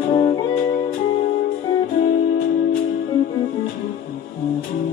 Thank you.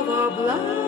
of our blood.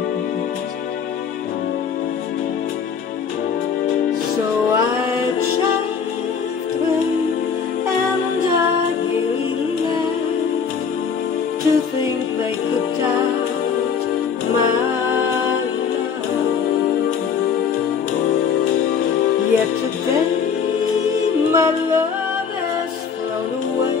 Yet today my love has flown away.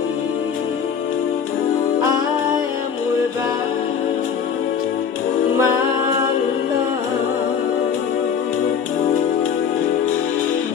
I am without my love.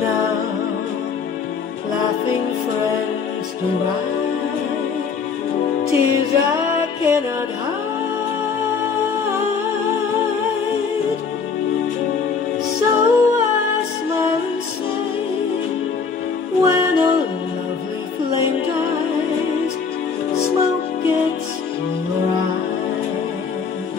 Now, laughing friends deride tears I cannot hide.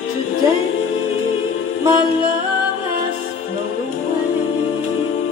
Today my love has flown away.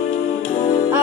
I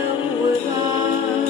am without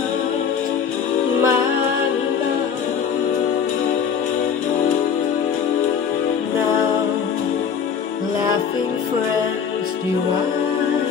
my love. Now laughing friends deride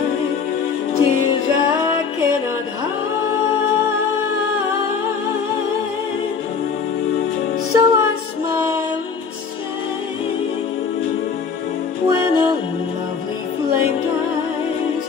lovely flame dies,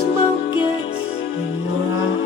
smoke gets in your eyes.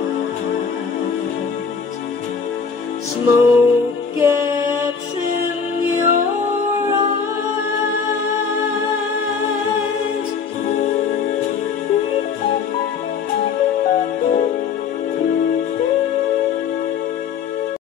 Smoke